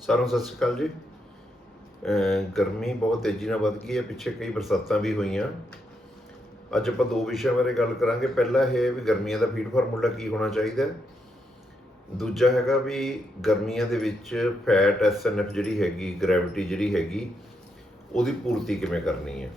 ਸਾਰਿਆਂ ਸਤਿ ਸ਼੍ਰੀ ਅਕਾਲ ਜੀ। ਗਰਮੀ ਬਹੁਤ ਤੇਜ਼ੀ ਨਾਲ ਵੱਧ ਗਈ ਹੈ, ਪਿੱਛੇ ਕਈ ਬਰਸਾਤਾਂ ਵੀ ਹੋਈਆਂ। ਅੱਜ ਆਪਾਂ ਦੋ ਵਿਸ਼ਿਆਂ ਬਾਰੇ ਗੱਲ ਕਰਾਂਗੇ। ਪਹਿਲਾ ਇਹ ਵੀ ਗਰਮੀਆਂ ਦਾ ਫੀਡ ਫਾਰਮੂਲਾ ਕੀ ਹੋਣਾ ਚਾਹੀਦਾ ਹੈ। ਦੂਜਾ ਹੈਗਾ ਵੀ ਗਰਮੀਆਂ ਦੇ ਵਿੱਚ ਫੈਟ ਐਸਐਨਐਫ ਜਿਹੜੀ ਹੈਗੀ ਗ੍ਰੈਵਿਟੀ ਜਿਹੜੀ ਹੈਗੀ, ਉਹਦੀ ਪੂਰਤੀ ਕਿਵੇਂ ਕਰਨੀ ਹੈ?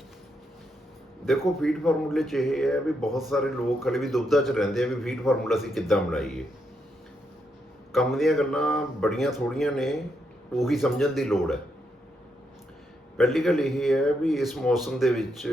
ਦੇਖੋ ਫੀਡ ਫਾਰਮੂਲੇ 'ਚ ਇਹ ਹੈ ਵੀ ਬਹੁਤ ਸਾਰੇ ਲੋਕ ਹਲੇ ਵੀ ਦੁਬਦਾ 'ਚ ਰਹਿੰਦੇ ਆ ਵੀ ਫੀਡ ਫਾਰਮੂਲਾ ਅਸੀਂ ਕਿੱਦਾਂ ਬਣਾਈਏ। ਕੰਮ ਦੀਆਂ ਗੱਲਾਂ ਬੜੀਆਂ ਥੋੜੀਆਂ ਨੇ ਉਹੀ ਸਮਝਣ ਦੀ ਲੋੜ ਹੈ। ਪਹਿਲੀ ਗੱਲ ਇਹ ਹੈ ਵੀ ਇਸ ਮੌਸਮ ਦੇ ਵਿੱਚ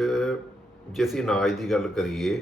ਜੇ ਅਸੀਂ ਅਨਾਜ ਦੀ ਗੱਲ ਕਰੀਏ,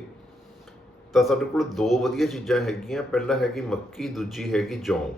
ਤਾਂ ਸਾਡੇ ਕੋਲ ਦੋ ਵਧੀਆ ਚੀਜ਼ਾਂ ਹੈਗੀਆਂ। ਪਹਿਲਾ ਹੈਗੀ ਮੱਕੀ, ਦੂਜੀ ਹੈਗੀ ਜੌਂ।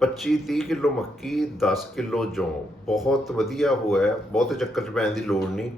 25 30 ਕਿਲੋ ਮੱਕੀ 10 ਕਿਲੋ ਜੌਂ। ਬਹੁਤ ਵਧੀਆ ਹੋਇਆ ਬਹੁਤ ਚੱਕਰ ਚ ਪੈਣ ਦੀ ਲੋੜ ਨਹੀਂ।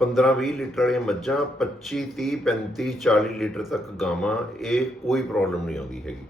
15 20 ਲੀਟਰ ਵਾਲੀਆਂ ਮੱਝਾਂ 25 30 35 40 ਲੀਟਰ ਤੱਕ ਗਾਵਾਂ, ਇਹ ਕੋਈ ਪ੍ਰੋਬਲਮ ਨਹੀਂ ਆਉਂਦੀ ਹੈਗੀ।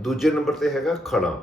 ਦੂਜੇ ਨੰਬਰ ਤੇ ਹੈਗਾ ਖੜਾ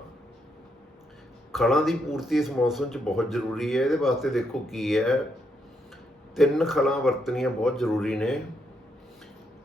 ਖਲਾਂ ਦੀ ਪੂਰਤੀ ਇਸ ਮੌਸਮ 'ਚ ਬਹੁਤ ਜ਼ਰੂਰੀ ਹੈ, ਇਹਦੇ ਵਾਸਤੇ ਦੇਖੋ ਕੀ ਹੈ। ਤਿੰਨ ਖਲਾਂ ਵਰਤਣੀਆਂ ਬਹੁਤ ਜ਼ਰੂਰੀ ਨੇ।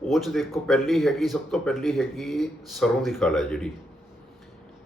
ਉਹ 'ਚ ਦੇਖੋ ਪਹਿਲੀ ਹੈਗੀ, ਸਭ ਤੋਂ ਪਹਿਲੀ ਹੈਗੀ ਸਰੋਂ ਦੀ ਖਲ ਹੈ ਜਿਹੜੀ।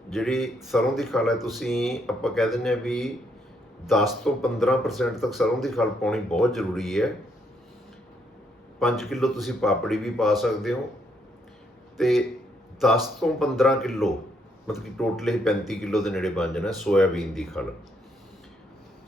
ਜਿਹੜੀ ਸਰੋਂ ਦੀ ਖਲ ਹੈ, ਤੁਸੀਂ ਆਪਾਂ ਕਹਿ ਦਿੰਦੇ ਆ ਵੀ 10 ਤੋਂ 15% ਤੱਕ ਸਰੋਂ ਦੀ ਖਲ ਪਾਉਣੀ ਬਹੁਤ ਜ਼ਰੂਰੀ ਹੈ। 5 ਕਿਲੋ ਤੁਸੀਂ ਪਾਪੜੀ ਵੀ ਪਾ ਸਕਦੇ ਹੋ ਤੇ 10 ਤੋਂ 15 ਕਿਲੋ ਮਤਲਬ ਕਿ ਟੋਟਲ ਇਹ 35 ਕਿਲੋ ਦੇ ਨੇੜੇ ਬਣ ਜਾਣਾ ਸੋਇਆਬੀਨ ਦੀ ਖਲ।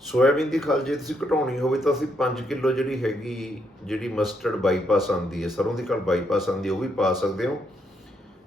ਸੋਇਆਬੀਨ ਦੀ ਖਲ ਜੇ ਤੁਸੀਂ ਘਟਾਉਣੀ ਹੋਵੇ ਤਾਂ ਅਸੀਂ 5 ਕਿਲੋ ਜਿਹੜੀ ਹੈਗੀ, ਜਿਹੜੀ ਮਸਟਰਡ ਬਾਈਪਾਸ ਆਂਦੀ ਹੈ, ਸਰੋਂ ਦੀ ਖਲ ਬਾਈਪਾਸ ਆਂਦੀ ਹੈ, ਉਹ ਵੀ ਪਾ ਸਕਦੇ ਹੋ।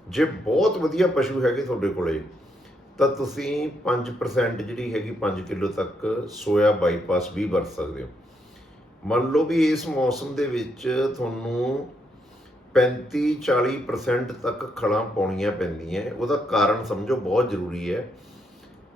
ਜੇ ਬਹੁਤ ਵਧੀਆ ਪਸ਼ੂ ਹੈਗੇ ਤੁਹਾਡੇ ਕੋਲੇ, ਤਾਂ ਤੁਸੀਂ 5% ਜਿਹੜੀ ਹੈਗੀ 5 ਕਿਲੋ ਤੱਕ ਸੋਇਆ ਬਾਈਪਾਸ ਵੀ ਵਰਤ ਸਕਦੇ ਹੋ। ਮੰਨ ਲਓ ਵੀ ਇਸ ਮੌਸਮ ਦੇ ਵਿੱਚ ਤੁਹਾਨੂੰ 35-40% ਤੱਕ ਖਲਾਂ ਪਾਉਣੀਆਂ ਪੈਂਦੀਆਂ ਉਹਦਾ ਕਾਰਨ ਸਮਝੋ, ਬਹੁਤ ਜ਼ਰੂਰੀ ਹੈ।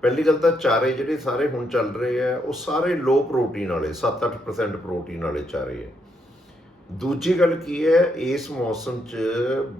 ਪਹਿਲੀ ਗੱਲ ਤਾਂ ਚਾਰੇ ਜਿਹੜੇ ਸਾਰੇ ਹੁਣ ਚੱਲ ਰਹੇ ਆ ਉਹ ਸਾਰੇ ਲੋ ਪ੍ਰੋਟੀਨ ਵਾਲੇ 7-8% ਪ੍ਰੋਟੀਨ ਵਾਲੇ ਚਾਰੇ ਆ ਦੂਜੀ ਗੱਲ ਕੀ ਹੈ, ਇਸ ਮੌਸਮ 'ਚ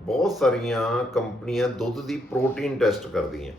ਬਹੁਤ ਸਾਰੀਆਂ ਕੰਪਨੀਆਂ ਦੁੱਧ ਦੀ ਪ੍ਰੋਟੀਨ ਟੈਸਟ ਕਰਦੀਆਂ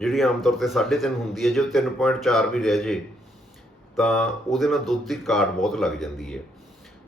ਜਿਹੜੀ ਆਮ ਤੌਰ ਤੇ 3.5 ਹੁੰਦੀ ਹੈ, ਜੇ ਉਹ 3.4 ਵੀ ਰਹਿ ਜੇ, ਤਾਂ ਉਹਦੇ ਨਾਲ ਦੁੱਧ ਦੀ ਕਾਟ ਬਹੁਤ ਲੱਗ ਜਾਂਦੀ ਹੈ।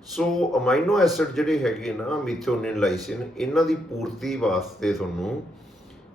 ਸੋ ਅਮਾਈਨੋ ਐਸਿਡ ਜਿਹੜੇ ਹੈਗੇ ਨਾ ਮਿਥਿਓਨਿਨ ਲਾਈਸਿਨ ਇਹਨਾਂ ਦੀ ਪੂਰਤੀ ਵਾਸਤੇ ਤੁਹਾਨੂੰ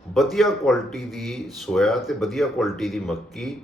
ਵਧੀਆ ਕੁਆਲਿਟੀ ਦੀ ਸੋਇਆ ਤੇ ਵਧੀਆ ਕੁਆਲਿਟੀ ਦੀ ਮੱਕੀ,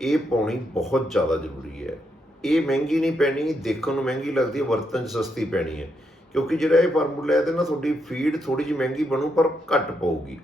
ਇਹ ਪਾਉਣੀ ਬਹੁਤ ਜ਼ਿਆਦਾ ਜ਼ਰੂਰੀ ਹੈ। ਇਹ ਮਹਿੰਗੀ ਨਹੀਂ ਪੈਣੀ, ਦੇਖਣ ਨੂੰ ਮਹਿੰਗੀ ਲੱਗਦੀ ਹੈ ਵਰਤਨ 'ਚ ਸਸਤੀ ਪੈਣੀ ਹੈ। ਕਿਉਂਕਿ ਜਿਹੜਾ ਇਹ ਫਾਰਮੂਲਾ ਹੈ ਤੇ ਨਾ ਤੁਹਾਡੀ ਫੀਡ ਥੋੜੀ ਜਿਹੀ ਮਹਿੰਗੀ ਬਣੂ, ਪਰ ਘੱਟ ਪਊਗੀ।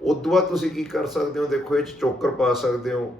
ਉਦੋਂ ਬਾਅਦ ਤੁਸੀਂ ਕੀ ਕਰ ਸਕਦੇ ਹੋ? ਦੇਖੋ, ਇਹ 'ਚ ਚੋਕਰ ਪਾ ਸਕਦੇ ਹੋ।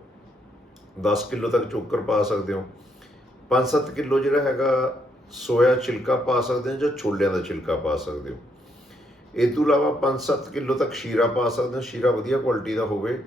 10 ਕਿਲੋ ਤੱਕ ਚੋਕਰ ਪਾ ਸਕਦੇ ਹੋ। 5-7 ਕਿਲੋ ਜਿਹੜਾ ਹੈਗਾ ਸੋਇਆ ਛਿਲਕਾ ਪਾ ਸਕਦੇ ਹੋ ਜਾਂ ਛੋਲਿਆਂ ਦਾ ਛਿਲਕਾ ਪਾ ਸਕਦੇ ਹੋ। ਇਹ ਤੋਂ ਇਲਾਵਾ 5-7 ਕਿਲੋ ਤੱਕ ਸ਼ੀਰਾ ਪਾ ਸਕਦੇ ਹੋ, ਸ਼ੀਰਾ ਵਧੀਆ ਕੁਆਲਿਟੀ ਦਾ ਹੋਵੇ।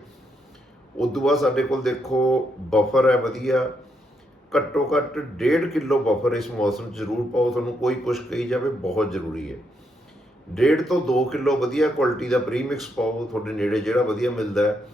ਉਦੋਂ ਬਾਅਦ ਸਾਡੇ ਕੋਲ ਦੇਖੋ ਬਫਰ ਹੈ ਵਧੀਆ। ਘੱਟੋ ਘੱਟ 1.5 ਕਿਲੋ ਬਫਰ ਇਸ ਮੌਸਮ 'ਚ ਜ਼ਰੂਰ ਪਾਓ, ਤੁਹਾਨੂੰ ਕੋਈ ਕੁਛ ਕਹੀ ਜਾਵੇ ਬਹੁਤ ਜ਼ਰੂਰੀ ਹੈ। 1.5 ਤੋਂ 2 ਕਿਲੋ ਵਧੀਆ ਕੁਆਲਿਟੀ ਦਾ ਪ੍ਰੀਮਿਕਸ ਪਾਓ, ਤੁਹਾਡੇ ਨੇੜੇ ਜਿਹੜਾ ਵਧੀਆ ਮਿਲਦਾ ਹੈ।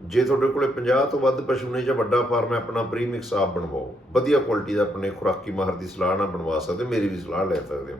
ਜੇ ਤੁਹਾਡੇ ਕੋਲੇ 50 ਤੋਂ ਵੱਧ ਪਸ਼ੂ ਨੇ ਜਾਂ ਵੱਡਾ ਫਾਰਮ ਹੈ, ਆਪਣਾ ਪ੍ਰੀਮਿਕਸ ਆਪ ਬਣਵਾਓ। ਵਧੀਆ ਕੁਆਲਿਟੀ ਦਾ ਆਪਣੇ ਖੁਰਾਕੀ ਮਾਹਰ ਦੀ ਸਲਾਹ ਨਾਲ ਬਣਵਾ ਸਕਦੇ ਹੋ, ਮੇਰੀ ਵੀ ਸਲਾਹ ਲੈ ਸਕਦੇ ਹੋ।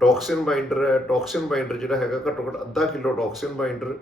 ਟੌਕਸਿਨ ਬਾਈਂਡਰ ਹੈ, ਟੌਕਸਿਨ ਬਾਈਂਡਰ ਜਿਹੜਾ ਹੈਗਾ ਘੱਟੋ ਘੱਟ ਅੱਧਾ ਕਿਲੋ ਟੌਕਸਿਨ ਬਾਈਂਡਰ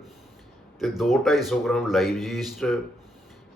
ਤੇ 2-250 ਗ੍ਰਾਮ ਲਾਈਵ ਯੀਸਟ।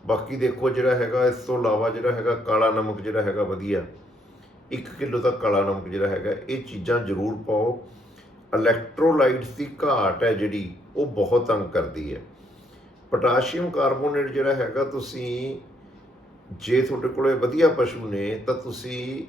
ਬਾਕੀ ਦੇਖੋ ਜਿਹੜਾ ਹੈਗਾ, ਇਸ ਤੋਂ ਇਲਾਵਾ ਜਿਹੜਾ ਹੈਗਾ ਕਾਲਾ ਨਮਕ ਜਿਹੜਾ ਹੈਗਾ ਵਧੀਆ। 1 ਕਿਲੋ ਦਾ ਕਾਲਾ ਨਮਕ ਜਿਹੜਾ ਹੈਗਾ, ਇਹ ਚੀਜ਼ਾਂ ਜ਼ਰੂਰ ਪਾਓ। ਇਲੈਕਟ੍ਰੋਲਾਈਟਸ ਦੀ ਘਾਟ ਹੈ ਜਿਹੜੀ, ਉਹ ਬਹੁਤ ਤੰਗ ਕਰਦੀ ਹੈ। ਪੋਟਾਸ਼ੀਅਮ ਕਾਰਬੋਨੇਟ ਜਿਹੜਾ ਹੈਗਾ, ਤੁਸੀਂ ਜੇ ਤੁਹਾਡੇ ਕੋਲੇ ਵਧੀਆ ਪਸ਼ੂ ਨੇ, ਤਾਂ ਤੁਸੀਂ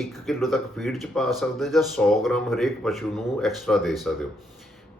1 ਕਿਲੋ ਤੱਕ ਫੀਡ ਚ ਪਾ ਸਕਦੇ ਜਾਂ 100 ਗ੍ਰਾਮ ਹਰੇਕ ਪਸ਼ੂ ਨੂੰ ਐਕਸਟਰਾ ਦੇ ਸਕਦੇ ਹੋ।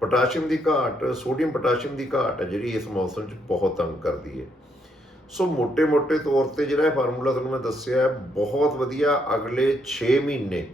ਪੋਟਾਸ਼ੀਅਮ ਦੀ ਘਾਟ ਸੋਡੀਅਮ ਪੋਟਾਸ਼ੀਅਮ ਦੀ ਘਾਟ ਹੈ, ਜਿਹੜੀ ਇਸ ਮੌਸਮ 'ਚ ਬਹੁਤ ਤੰਗ ਕਰਦੀ ਹੈ। ਸੋ ਮੋٹے-ਮੋٹے ਤੌਰ ਤੇ ਜਿਹੜਾ ਇਹ ਫਾਰਮੂਲਾ ਤੁਹਾਨੂੰ ਮੈਂ ਦੱਸਿਆ ਬਹੁਤ ਵਧੀਆ ਅਗਲੇ 6 ਮਹੀਨੇ,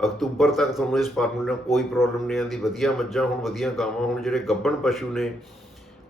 ਅਕਤੂਬਰ ਤੱਕ ਤੁਹਾਨੂੰ ਇਸ ਫਾਰਮੂਲੇ ਨਾਲ ਕੋਈ ਪ੍ਰੋਬਲਮ ਨਹੀਂ ਆਂਦੀ ਵਧੀਆ ਮੱਝਾਂ ਹੁਣ, ਵਧੀਆ ਗਾਵਾਂ ਹੁਣ, ਜਿਹੜੇ ਗੱਬਣ ਪਸ਼ੂ ਨੇ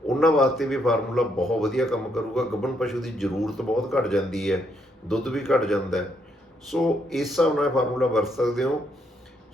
ਉਹਨਾਂ ਵਾਸਤੇ ਵੀ ਫਾਰਮੂਲਾ ਬਹੁਤ ਵਧੀਆ ਕੰਮ ਕਰੂਗਾ। ਗੱਭਣ ਪਸ਼ੂ ਦੀ ਜ਼ਰੂਰਤ ਬਹੁਤ ਘਟ ਜਾਂਦੀ ਹੈ, ਦੁੱਧ ਵੀ ਘਟ ਜਾਂਦਾ ਹੈ। ਸੋ ਇਸ ਹਿਸਾਬ ਨਾਲ ਫਾਰਮੂਲਾ ਵਰਤ ਸਕਦੇ ਹੋ।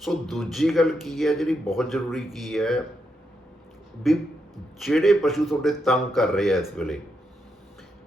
ਸੋ ਦੂਜੀ ਗੱਲ ਕੀ ਹੈ, ਜਿਹੜੀ ਬਹੁਤ ਜ਼ਰੂਰੀ ਕੀ ਹੈ, ਵੀ ਜਿਹੜੇ ਪਸ਼ੂ ਤੁਹਾਡੇ ਤੰਗ ਕਰ ਰਹੇ ਆ ਇਸ ਵੇਲੇ,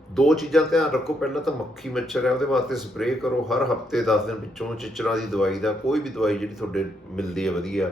ਦੋ ਚੀਜ਼ਾਂ ਧਿਆਨ ਰੱਖੋ। ਪਹਿਲਾਂ ਤਾਂ ਮੱਖੀ ਮੱਛਰ ਹੈ, ਉਹਦੇ ਵਾਸਤੇ ਸਪਰੇਅ ਕਰੋ। ਹਰ ਹਫ਼ਤੇ 10 ਦਿਨ ਪਿੱਛੋਂ ਚਿਚਰਾਂ ਦੀ ਦਵਾਈ ਦਾ, ਕੋਈ ਵੀ ਦਵਾਈ ਜਿਹੜੀ ਤੁਹਾਡੇ ਮਿਲਦੀ ਹੈ ਵਧੀਆ।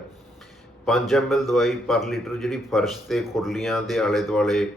5 ml ਦਵਾਈ ਪਰ ਲੀਟਰ ਜਿਹੜੀ ਫਰਸ਼ ਤੇ ਖੁਰਲੀਆਂ ਦੇ ਆਲੇ ਦੁਆਲੇ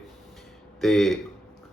ਤੇ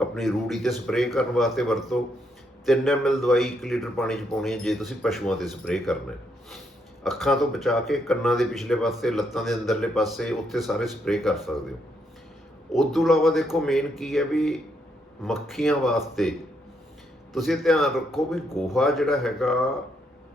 ਆਪਣੀ ਰੂੜੀ ਤੇ ਸਪਰੇਅ ਕਰਨ ਵਾਸਤੇ ਵਰਤੋ। 3 ml ਦਵਾਈ 1 ਲੀਟਰ ਪਾਣੀ ਚ ਪਾਉਣੀ ਹੈ, ਜੇ ਤੁਸੀਂ ਪਸ਼ੂਆਂ ਤੇ ਸਪਰੇਅ ਕਰਨਾ ਹੈ। ਅੱਖਾਂ ਤੋਂ ਬਚਾ ਕੇ ਕੰਨਾਂ ਦੇ ਪਿਛਲੇ ਪਾਸੇ, ਲੱਤਾਂ ਦੇ ਅੰਦਰਲੇ ਪਾਸੇ, ਉੱਥੇ ਸਾਰੇ ਸਪਰੇਅ ਕਰ ਸਕਦੇ ਹੋ। ਉਸ ਤੋਂ ਇਲਾਵਾ ਦੇਖੋ ਮੇਨ ਕੀ ਹੈ ਵੀ ਮੱਖੀਆਂ ਵਾਸਤੇ ਤੁਸੀਂ ਧਿਆਨ ਰੱਖੋ ਵੀ ਗੋਹਾ ਜਿਹੜਾ ਹੈਗਾ,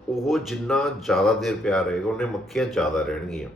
ਉਹ ਜਿੰਨਾ ਜ਼ਿਆਦਾ ਦੇਰ ਪਿਆ ਰਹੇਗਾ, ਉਹਨੇ ਮੱਖੀਆਂ ਜ਼ਿਆਦਾ ਰਹਿਣਗੀਆਂ।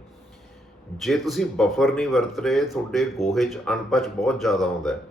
ਜੇ ਤੁਸੀਂ ਬਫਰ ਨਹੀਂ ਵਰਤ ਰਹੇ, ਤੁਹਾਡੇ ਗੋਹੇ 'ਚ ਅਣਪਚ ਬਹੁਤ ਜ਼ਿਆਦਾ ਆਉਂਦਾ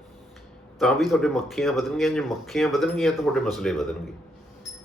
ਤਾਂ ਵੀ ਤੁਹਾਡੇ ਮੱਖੀਆਂ ਵਧਣਗੀਆਂ, ਜੇ ਮੱਖੀਆਂ ਵਧਣਗੀਆਂ ਤਾਂ ਤੁਹਾਡੇ ਮਸਲੇ ਵਧਣਗੇ।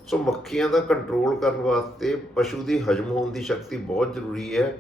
ਸੋ ਮੱਖੀਆਂ ਦਾ ਕੰਟਰੋਲ ਕਰਨ ਵਾਸਤੇ ਪਸ਼ੂ ਦੀ ਹਜਮ ਹੋਣ ਦੀ ਸ਼ਕਤੀ ਬਹੁਤ ਜ਼ਰੂਰੀ ਹੈ।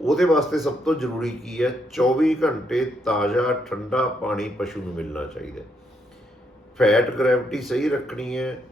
ਉਹਦੇ ਵਾਸਤੇ ਸਭ ਤੋਂ ਜ਼ਰੂਰੀ ਕੀ ਹੈ? 24 ਘੰਟੇ ਤਾਜ਼ਾ, ਠੰਡਾ ਪਾਣੀ ਪਸ਼ੂ ਨੂੰ ਮਿਲਣਾ ਚਾਹੀਦਾ ਫੈਟ ਗ੍ਰੈਵਿਟੀ ਸਹੀ ਰੱਖਣੀ ਹੈ,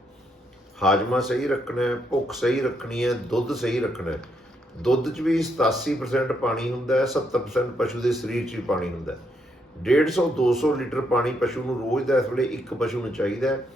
ਹਾਜਮਾ ਸਹੀ ਰੱਖਣਾ ਹੈ, ਭੁੱਖ ਸਹੀ ਰੱਖਣੀ ਹੈ, ਦੁੱਧ ਸਹੀ ਰੱਖਣਾ ਹੈ। ਦੁੱਧ 'ਚ ਵੀ 87% ਪਾਣੀ ਹੁੰਦਾ ਹੈ 70% ਪਸ਼ੂ ਦੇ ਸਰੀਰ 'ਚ ਵੀ ਪਾਣੀ ਹੁੰਦਾ ਹੈ। 150 200 ਲੀਟਰ ਪਾਣੀ ਪਸ਼ੂ ਨੂੰ ਰੋਜ਼ ਦਾ ਇਸ ਵੇਲੇ ਇੱਕ ਪਸ਼ੂ ਨੂੰ ਚਾਹੀਦਾ ਹੈ।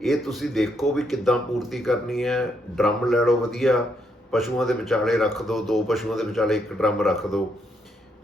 ਇਹ ਤੁਸੀਂ ਦੇਖੋ ਵੀ ਕਿੱਦਾਂ ਪੂਰਤੀ ਕਰਨੀ ਹੈ। ਡਰਮ ਲੈ ਲਓ ਵਧੀਆ, ਪਸ਼ੂਆਂ ਦੇ ਵਿਚਾਲੇ ਰੱਖ ਦਿਓ ਦੋ ਪਸ਼ੂਆਂ ਦੇ ਵਿਚਾਲੇ ਇੱਕ ਡਰਮ ਰੱਖ ਦਿਓ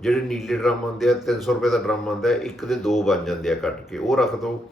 ਜਿਹੜੇ ਨੀਲੇ ਡਰਮ ਆਉਂਦੇ ਆ 300 ਰੁਪਏ ਦਾ ਡਰਮ ਆਉਂਦਾ ਇੱਕ ਦੇ ਦੋ ਬਣ ਜਾਂਦੇ ਆ ਕੱਟ ਕੇ, ਉਹ ਰੱਖ ਦਿਓ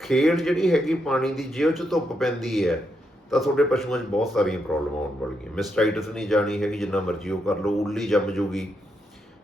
ਖੇਡ ਜਿਹੜੀ ਹੈਗੀ ਪਾਣੀ ਦੀ, ਜੇ ਉਹ ਚ ਧੁੱਪ ਪੈਂਦੀ ਹੈ ਤਾਂ ਤੁਹਾਡੇ ਪਸ਼ੂਆਂ 'ਚ ਬਹੁਤ ਸਾਰੀਆਂ ਪ੍ਰੋਬਲਮਾਂ ਆਉਣ ਵਾਲੀਆਂ। ਮਿਸਟਾਈਟਸ ਨਹੀਂ ਜਾਣੀ ਹੈਗੀ, ਜਿੰਨਾ ਮਰਜ਼ੀ ਉਹ ਕਰ ਲਓ, ਉੱਲੀ ਜੰਮ ਜੂਗੀ।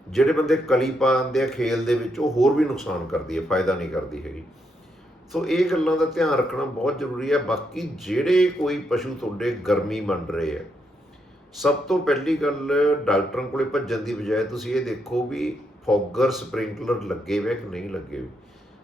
ਜਿਹੜੇ ਬੰਦੇ ਕਲੀ ਪਾ ਦਿੰਦੇ ਆ ਖੇਲ ਦੇ ਵਿੱਚ, ਉਹ ਹੋਰ ਵੀ ਨੁਕਸਾਨ ਕਰਦੀ ਹੈ, ਫਾਇਦਾ ਨਹੀਂ ਕਰਦੀ ਹੈਗੀ। ਸੋ ਇਹ ਗੱਲਾਂ ਦਾ ਧਿਆਨ ਰੱਖਣਾ ਬਹੁਤ ਜ਼ਰੂਰੀ ਹੈ। ਬਾਕੀ ਜਿਹੜੇ ਕੋਈ ਪਸ਼ੂ ਤੁਹਾਡੇ ਗਰਮੀ ਮੰਨ ਰਹੇ ਆ ਸਭ ਤੋਂ ਪਹਿਲੀ ਗੱਲ ਡਾਕਟਰਾਂ ਕੋਲੇ ਭੱਜਣ ਦੀ ਬਜਾਏ ਤੁਸੀਂ ਇਹ ਦੇਖੋ ਵੀ ਫੌਗਰ ਸਪ੍ਰਿੰਕਲਰ ਲੱਗੇ ਹੋਏ ਕਿ ਨਹੀਂ ਲੱਗੇ ਹੋਏ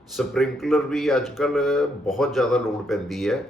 ਸਪ੍ਰਿੰਕਲਰ ਵੀ ਅੱਜਕੱਲ ਬਹੁਤ ਜ਼ਿਆਦਾ ਲੋਡ ਪੈਂਦੀ ਹੈ।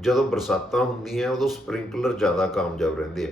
ਜਦੋਂ ਬਰਸਾਤਾਂ ਹੁੰਦੀਆਂ ਉਦੋਂ ਸਪ੍ਰਿੰਕਲਰ ਜ਼ਿਆਦਾ ਕਾਮਯਾਬ ਰਹਿੰਦੇ ਆ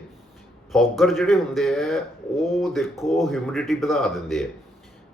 ਫੌਗਰ ਜਿਹੜੇ ਹੁੰਦੇ ਆ ਉਹ ਦੇਖੋ ਹਿਊਮਿਡਿਟੀ ਵਧਾ ਦਿੰਦੇ ਆ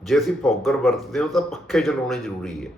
ਜੇ ਅਸੀਂ ਫੌਗਰ ਵਰਤਦੇ ਹਾਂ ਤਾਂ ਪੱਖੇ ਚਲਾਉਣੇ ਜ਼ਰੂਰੀ ਹੈ।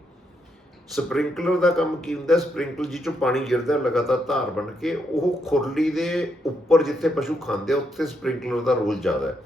ਸਪ੍ਰਿੰਕਲਰ ਦਾ ਕੰਮ ਕੀ ਹੁੰਦਾ ਸਪ੍ਰਿੰਕਲ ਜੀ ਚੋਂ ਪਾਣੀ ਗਿਰਦਾ ਲਗਾਤਾਰ ਧਾਰ ਬਣ ਕੇ, ਉਹ ਖੁਰਲੀ ਦੇ ਉੱਪਰ ਜਿੱਥੇ ਪਸ਼ੂ ਖਾਂਦੇ ਆ, ਉੱਥੇ ਸਪ੍ਰਿੰਕਲਰ ਦਾ ਰੋਲ ਜ਼ਿਆਦਾ ਹੈ।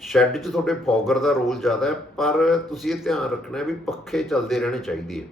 ਸ਼ੈੱਡ 'ਚ ਤੁਹਾਡੇ ਫੌਗਰ ਦਾ ਰੋਲ ਜ਼ਿਆਦਾ ਹੈ, ਪਰ ਤੁਸੀਂ ਇਹ ਧਿਆਨ ਰੱਖਣਾ ਵੀ ਪੱਖੇ ਚੱਲਦੇ ਰਹਿਣੇ ਚਾਹੀਦੇ ਹੈ।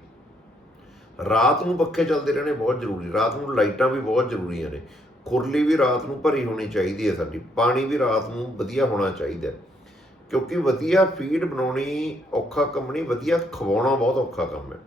ਰਾਤ ਨੂੰ ਪੱਖੇ ਚੱਲਦੇ ਰਹਿਣੇ ਬਹੁਤ ਜ਼ਰੂਰੀ, ਰਾਤ ਨੂੰ ਲਾਈਟਾਂ ਵੀ ਬਹੁਤ ਜ਼ਰੂਰੀਆਂ ਨੇ। ਖੁਰਲੀ ਵੀ ਰਾਤ ਨੂੰ ਭਰੀ ਹੋਣੀ ਚਾਹੀਦੀ ਹੈ ਸਾਡੀ, ਪਾਣੀ ਵੀ ਰਾਤ ਨੂੰ ਵਧੀਆ ਹੋਣਾ ਚਾਹੀਦਾ ਕਿਉਂਕਿ ਵਧੀਆ ਫੀਡ ਬਣਾਉਣੀ ਔਖਾ ਕੰਮ ਨਹੀਂ, ਵਧੀਆ ਖਵਾਉਣਾ ਬਹੁਤ ਔਖਾ ਕੰਮ ਹੈ।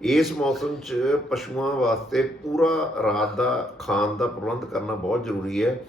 ਇਸ ਮੌਸਮ 'ਚ ਪਸ਼ੂਆਂ ਵਾਸਤੇ ਪੂਰਾ ਰਾਤ ਦਾ ਖਾਣ ਦਾ ਪ੍ਰਬੰਧ ਕਰਨਾ ਬਹੁਤ ਜ਼ਰੂਰੀ ਹੈ।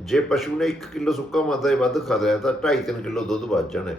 ਜੇ ਪਸ਼ੂ ਨੇ 1 ਕਿਲੋ ਸੁੱਕਾ ਮਾਦਾ ਹੀ ਵੱਧ ਖਾਦਾ ਤਾਂ 2.5-3 ਕਿਲੋ ਦੁੱਧ ਵੱਧ ਜਾਣਾ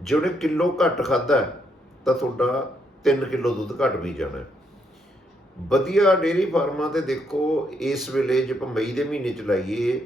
ਜੇ ਉਹਨੇ ਕਿਲੋ ਘੱਟ ਖਾਦਾ ਤਾਂ ਤੁਹਾਡਾ 3 ਕਿਲੋ ਦੁੱਧ ਘੱਟ ਵੀ ਜਾਣਾ। ਵਧੀਆ ਡੇਅਰੀ ਫਾਰਮਾਂ ਤੇ ਦੇਖੋ, ਇਸ ਵੇਲੇ ਜੇ ਆਪਾਂ ਮਈ ਦੇ ਮਹੀਨੇ ਚ ਲਾਈਏ,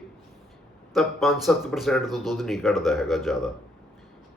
ਤਾਂ 5-7% ਤੋਂ ਦੁੱਧ ਨਹੀਂ ਘਟਦਾ ਹੈਗਾ ਜ਼ਿਆਦਾ।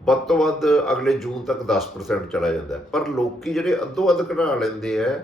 ਵੱਧ ਤੋਂ ਵੱਧ ਅਗਲੇ ਜੂਨ ਤੱਕ 10% ਚਲਾ ਜਾਂਦਾ। ਪਰ ਲੋਕੀ ਜਿਹੜੇ ਅੱਧੋ ਅੱਧ ਘਟਾ ਲੈਂਦੇ ਆ,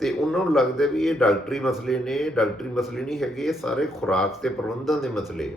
ਤੇ ਉਹਨਾਂ ਨੂੰ ਲੱਗਦਾ ਵੀ ਇਹ ਡਾਕਟਰੀ ਮਸਲੇ ਨੇ, ਡਾਕਟਰੀ ਮਸਲੇ ਨਹੀਂ ਹੈਗੇ, ਇਹ ਸਾਰੇ ਖੁਰਾਕ ਤੇ ਪ੍ਰਬੰਧਨ ਦੇ ਮਸਲੇ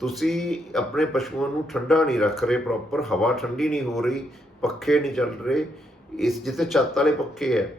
ਤੁਸੀਂ ਆਪਣੇ ਪਸ਼ੂਆਂ ਨੂੰ ਠੰਡਾ ਨਹੀਂ ਰੱਖ ਰਹੇ ਪ੍ਰੋਪਰ ਹਵਾ ਠੰਡੀ ਨਹੀਂ ਹੋ ਰਹੀ, ਪੱਖੇ ਨਹੀਂ ਚੱਲ ਰਹੇ ਇਸ ਜਿੱਥੇ ਛੱਤ ਵਾਲੇ ਪੱਖੇ ਹੈ,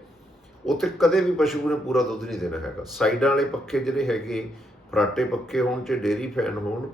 ਉੱਥੇ ਕਦੇ ਵੀ ਪਸ਼ੂ ਨੇ ਪੂਰਾ ਦੁੱਧ ਨਹੀਂ ਦੇਣਾ ਹੈਗਾ। ਸਾਈਡਾਂ ਵਾਲੇ ਪੱਖੇ ਜਿਹੜੇ ਹੈਗੇ, ਫਰਾਟੇ ਪੱਖੇ ਹੋਣ ਚ ਡੇਰੀ ਫੈਨ ਹੋਣ,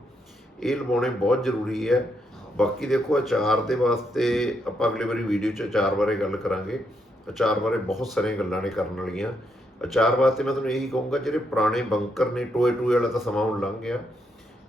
ਇਹ ਲਵਾਉਣੇ ਬਹੁਤ ਜ਼ਰੂਰੀ ਹੈ। ਬਾਕੀ ਦੇਖੋ, ਅਚਾਰ ਦੇ ਵਾਸਤੇ ਆਪਾਂ ਅਗਲੇ ਵਾਰੀ ਵੀਡੀਓ 'ਚ ਅਚਾਰ ਬਾਰੇ ਗੱਲ ਕਰਾਂਗੇ। ਅਚਾਰ ਬਾਰੇ ਬਹੁਤ ਸਾਰੀਆਂ ਗੱਲਾਂ ਨੇ ਕਰਨ ਵਾਲੀਆਂ। ਅਚਾਰ ਵਾਸਤੇ ਮੈਂ ਤੁਹਾਨੂੰ ਇਹੀ ਕਹੂੰਗਾ, ਜਿਹੜੇ ਪੁਰਾਣੇ ਬੰਕਰ ਨੇ ਟੋਏ ਟੋਏ ਵਾਲਾ ਤਾਂ ਸਮਾਂ ਹੁਣ ਲੰਘ ਗਿਆ।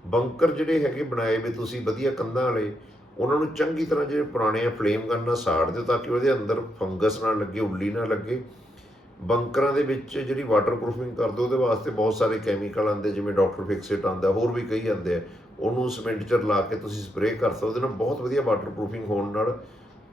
ਬੰਕਰ ਜਿਹੜੇ ਹੈਗੇ ਬਣਾਏ ਵੀ, ਤੁਸੀਂ ਵਧੀਆ ਕੰਧਾਂ ਵਾਲੇ ਉਹਨਾਂ ਨੂੰ ਚੰਗੀ ਤਰ੍ਹਾਂ ਜਿਹੜੇ ਪੁਰਾਣੇ ਆ ਫਲੇਮ ਗਨ ਨਾਲ ਸਾੜ ਦਿਓ ਤਾਂ ਕਿ ਉਹਦੇ ਅੰਦਰ ਫੰਗਸ ਨਾ ਲੱਗੇ, ਉੱਲੀ ਨਾ ਲੱਗੇ। ਬੰਕਰਾਂ ਦੇ ਵਿੱਚ ਜਿਹੜੀ ਵਾਟਰਪ੍ਰੂਫਿੰਗ ਕਰ ਦਿਓ, ਉਹਦੇ ਵਾਸਤੇ ਬਹੁਤ ਸਾਰੇ ਕੈਮੀਕਲ ਆਉਂਦੇ, ਜਿਵੇਂ ਡਾਕਟਰ ਫਿਕਸੇਟ ਆਉਂਦਾ, ਹੋਰ ਵੀ ਕਈ ਆਉਂਦੇ ਆ। ਉਹਨੂੰ ਸਿਮੈਂਟ 'ਚ ਲਾ ਕੇ ਤੁਸੀਂ ਸਪਰੇਅ ਕਰ ਸਕਦੇ ਹੋ, ਉਹਦੇ ਨਾਲ ਬਹੁਤ ਵਧੀਆ ਵਾਟਰਪ੍ਰੂਫਿੰਗ ਹੋਣ ਨਾਲ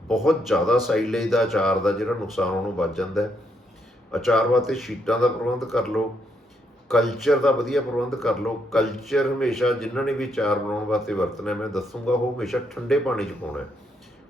ਬਹੁਤ ਜ਼ਿਆਦਾ ਸਾਈਲੇਜ ਦਾ, ਅਚਾਰ ਦਾ ਜਿਹੜਾ ਨੁਕਸਾਨ ਉਹਨੂੰ ਵੱਧ ਜਾਂਦਾ ਹੈ। ਅਚਾਰ ਵਾਸਤੇ ਸ਼ੀਟਾਂ ਦਾ ਪ੍ਰਬੰਧ ਕਰ ਲਓ। ਕਲਚਰ ਦਾ ਵਧੀਆ ਪ੍ਰਬੰਧ ਕਰ ਲਓ। ਕਲਚਰ ਹਮੇਸ਼ਾ ਜਿਨ੍ਹਾਂ ਨੇ ਵੀ ਚਾਰ ਬਣਾਉਣ ਵਾਸਤੇ ਵਰਤਣਾ ਮੈਂ ਦੱਸੂਗਾ, ਉਹ ਹਮੇਸ਼ਾ ਠੰਡੇ ਪਾਣੀ 'ਚ ਪਾਉਣਾ ਹੈ।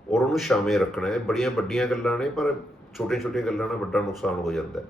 ਔਰ ਉਹਨੂੰ ਛਾਵੇਂ ਰੱਖਣਾ ਹੈ। ਬੜੀਆਂ ਵੱਡੀਆਂ ਗੱਲਾਂ ਨੇ, ਪਰ ਛੋਟੀਆਂ ਛੋਟੀਆਂ ਗੱਲਾਂ ਨਾਲ ਵੱਡਾ ਨੁਕਸਾਨ ਹੋ ਜਾਂਦਾ ਹੈ।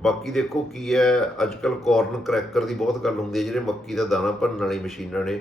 ਬਾਕੀ ਦੇਖੋ ਕੀ ਹੈ ਅੱਜ ਕੱਲ ਕਾਰਨ ਕਰੈਕਰ ਦੀ ਬਹੁਤ ਗੱਲ ਹੁੰਦੀ ਹੈ, ਜਿਹੜੇ ਮੱਕੀ ਦਾ ਦਾਣਾ ਭੰਨਣ ਵਾਲੀ ਮਸ਼ੀਨਾਂ ਨੇ,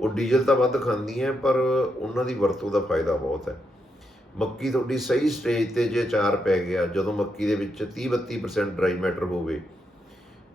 ਉਹ ਡੀਜ਼ਲ ਤਾਂ ਵੱਧ ਖਾਂਦੀਆਂ ਪਰ ਉਹਨਾਂ ਦੀ ਵਰਤੋਂ ਦਾ ਫਾਇਦਾ ਬਹੁਤ ਹੈ। ਮੱਕੀ ਤੁਹਾਡੀ ਸਹੀ ਸਟੇਜ ਤੇ ਜੇ ਚਾਰ ਪੈ ਗਿਆ, ਜਦੋਂ ਮੱਕੀ ਦੇ ਵਿੱਚ 30-32% ਡਰਾਈ ਮੈਟਰ ਹੋਵੇ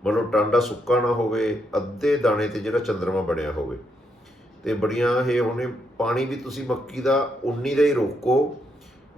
ਮਤਲਬ ਟਾਂਡਾ ਸੁੱਕਾ ਨਾ ਹੋਵੇ, ਅੱਧੇ ਦਾਣੇ ਤੇ ਜਿਹੜਾ ਚੰਦਰਮਾ ਬਣਿਆ ਹੋਵੇ। ਤੇ ਬੜੀਆਂ ਇਹ ਹੁਣੇ ਪਾਣੀ ਵੀ ਤੁਸੀਂ ਮੱਕੀ ਦਾ ਉਨੀ ਦਾ ਹੀ ਰੋਕੋ,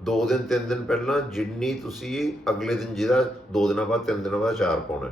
ਦੋ ਦਿਨ, ਤਿੰਨ ਦਿਨ ਪਹਿਲਾਂ ਜਿੰਨੀ ਤੁਸੀਂ ਅਗਲੇ ਦਿਨ ਜਿਹਦਾ ਦੋ ਦਿਨਾਂ ਬਾਅਦ, ਤਿੰਨ ਦਿਨਾਂ ਬਾਅਦ ਅਚਾਰ ਪਾਉਣਾ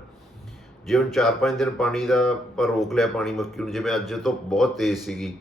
ਜੇ ਹੁਣ 4-5 ਦਿਨ ਪਾਣੀ ਦਾ ਪਰ ਰੋਕ ਲਿਆ ਪਾਣੀ ਮੱਕੀ ਨੂੰ, ਜਿਵੇਂ ਅੱਜ ਤੋਂ ਬਹੁਤ ਤੇਜ਼ ਸੀਗੀ,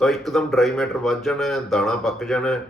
ਤਾਂ ਇੱਕਦਮ ਡਰਾਈ ਮੈਟਰ ਵੱਜ ਜਾਣਾ ਦਾਣਾ ਪੱਕ ਜਾਣਾ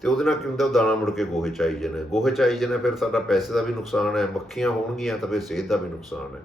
ਤੇ ਉਹਦੇ ਨਾਲ ਕੀ ਹੁੰਦਾ, ਉਹ ਦਾਣਾ ਮੁੜ ਕੇ ਗੋਹੇ ਚ ਆਈ ਜਾਣਾ। ਹੈ। ਗੋਹੇ ਚ ਆਈ ਜਾਣਾ, ਫਿਰ ਸਾਡਾ ਪੈਸੇ ਦਾ ਵੀ ਨੁਕਸਾਨ ਹੈ, ਮੱਖੀਆਂ ਹੋਣਗੀਆਂ ਤਾਂ ਫਿਰ ਸਿਹਤ ਦਾ ਵੀ ਨੁਕਸਾਨ ਹੈ।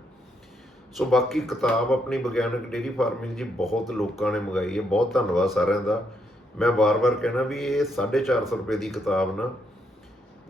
ਸੋ ਬਾਕੀ ਕਿਤਾਬ ਆਪਣੀ ਵਿਗਿਆਨਕ ਡੇਰੀ ਫਾਰਮਿੰਗ ਜੀ ਬਹੁਤ ਲੋਕਾਂ ਨੇ ਮੰਗਾਈ ਹੈ। ਬਹੁਤ ਧੰਨਵਾਦ ਸਾਰਿਆਂ ਦਾ। ਮੈਂ ਵਾਰ-ਵਾਰ ਕਹਿਣਾ ਵੀ ਇਹ 450 ਰੁਪਏ ਦੀ ਕਿਤਾਬ ਨਾ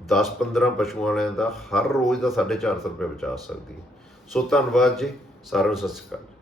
10-15 ਪਸ਼ੂਆਂ ਵਾਲਿਆਂ ਦਾ ਹਰ ਰੋਜ਼ ਦਾ 450 ਰੁਪਏ ਬਚਾ ਸਕਦੀ ਹੈ। ਸੋ ਧੰਨਵਾਦ ਜੀ, ਸਾਰਿਆਂ ਨੂੰ ਸਤਿ ਸ਼੍ਰੀ ਅਕਾਲ।